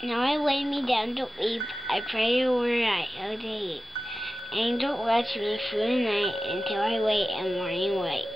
Now I lay me down to sleep. I pray the word I owe to eat. Angel watch me through the night until I wake and morning wake.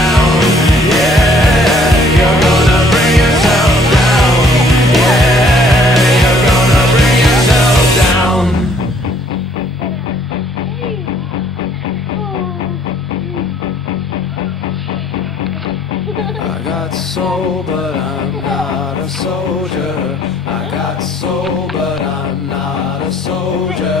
soul, but I'm not a soldier. I got soul, but I'm not a soldier.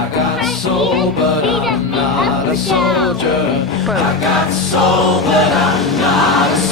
I got soul, but I'm not a soldier. I got soul, but I'm not a soldier.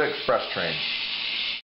Express train?